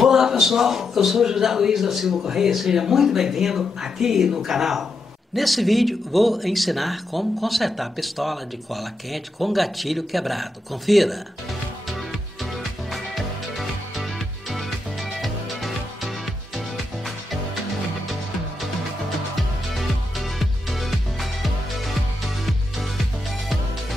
Olá pessoal, eu sou José Luiz da Silva Correia, seja muito bem-vindo aqui no canal. Nesse vídeo vou ensinar como consertar a pistola de cola quente com gatilho quebrado. Confira!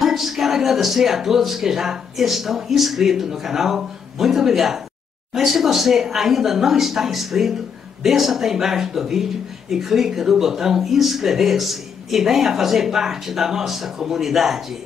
Antes quero agradecer a todos que já estão inscritos no canal. Muito obrigado. Mas se você ainda não está inscrito, desça até embaixo do vídeo e clica no botão inscrever-se e venha fazer parte da nossa comunidade.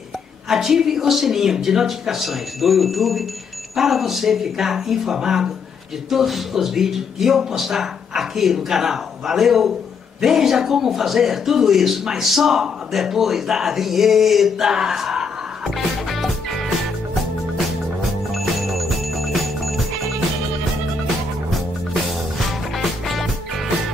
Ative o sininho de notificações do YouTube para você ficar informado de todos os vídeos que eu postar aqui no canal. Valeu! Veja como fazer tudo isso, mas só depois da vinheta!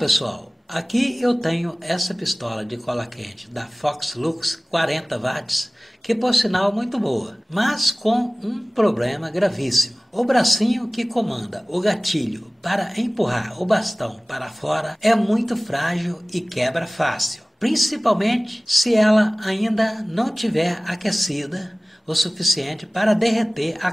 Pessoal, aqui eu tenho essa pistola de cola quente da Fox Lux 40 watts, que por sinal muito boa, mas com um problema gravíssimo. O bracinho que comanda o gatilho para empurrar o bastão para fora é muito frágil e quebra fácil, principalmente se ela ainda não tiver aquecida o suficiente para derreter a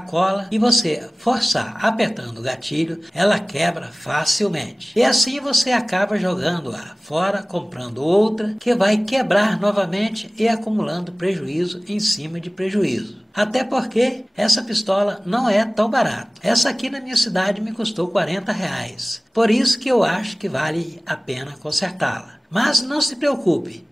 cola e você forçar apertando o gatilho, ela quebra facilmente. E assim você acaba jogando-a fora, comprando outra que vai quebrar novamente e acumulando prejuízo em cima de prejuízo. Até porque essa pistola não é tão barata. Essa aqui na minha cidade me custou 40 reais. Por isso que eu acho que vale a pena consertá-la. Mas não se preocupe,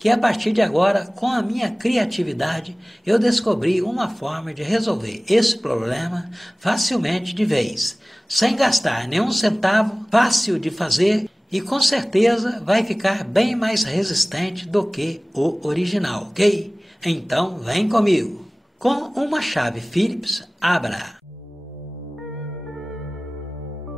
que a partir de agora, com a minha criatividade, eu descobri uma forma de resolver esse problema facilmente de vez, sem gastar nenhum centavo, fácil de fazer e com certeza vai ficar bem mais resistente do que o original, ok? Então vem comigo. Com uma chave Phillips, abra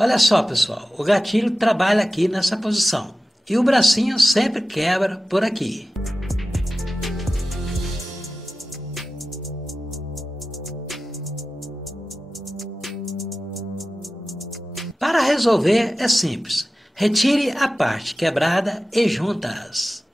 Olha só, pessoal, o gatilho trabalha aqui nessa posição e o bracinho sempre quebra por aqui. Para resolver é simples. Retire a parte quebrada e junta-as.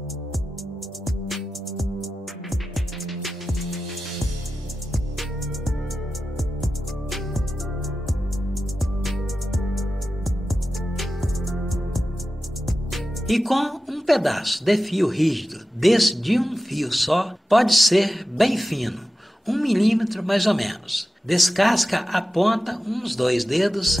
E com um pedaço de fio rígido desse de um fio só, pode ser bem fino, um milímetro mais ou menos. Descasca a ponta uns dois dedos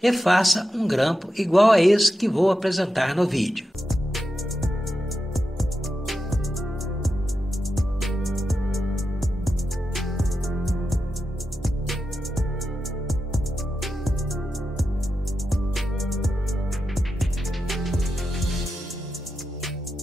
e faça um grampo igual a esse que vou apresentar no vídeo.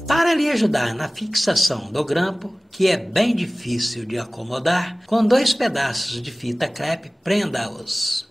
Para lhe ajudar na fixação do grampo, que é bem difícil de acomodar, com dois pedaços de fita crepe, prenda-os.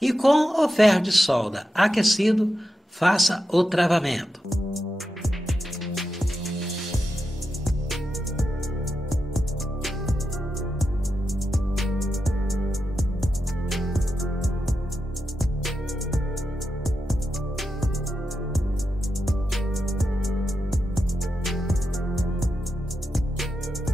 E com o ferro de solda aquecido, faça o travamento.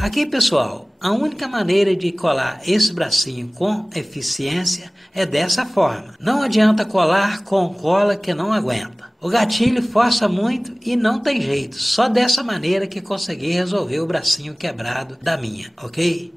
Aqui, pessoal, a única maneira de colar esse bracinho com eficiência é dessa forma. Não adianta colar com cola que não aguenta. O gatilho força muito e não tem jeito. Só dessa maneira que consegui resolver o bracinho quebrado da minha, ok?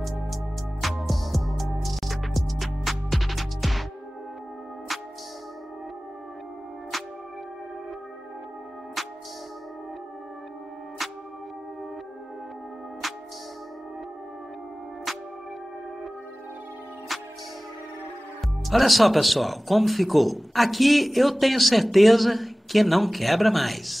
Olha só, pessoal, como ficou. Aqui eu tenho certeza que não quebra mais.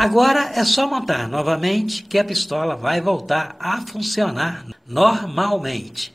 Agora é só montar novamente que a pistola vai voltar a funcionar normalmente.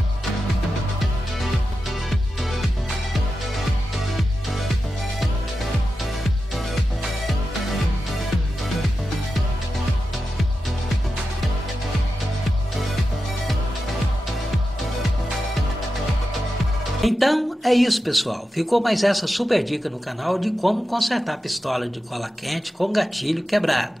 Então é isso, pessoal. Ficou mais essa super dica no canal de como consertar pistola de cola quente com gatilho quebrado.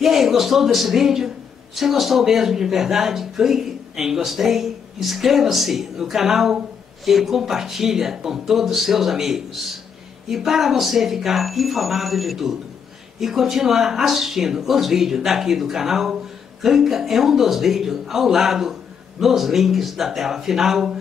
E aí, gostou desse vídeo? Se gostou mesmo de verdade, clique em gostei, inscreva-se no canal e compartilha com todos os seus amigos. E para você ficar informado de tudo, e continuar assistindo os vídeos daqui do canal, clica em um dos vídeos ao lado nos links da tela final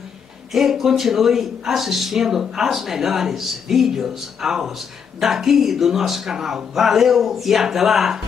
e continue assistindo as melhores vídeos, aulas daqui do nosso canal. Valeu e até lá!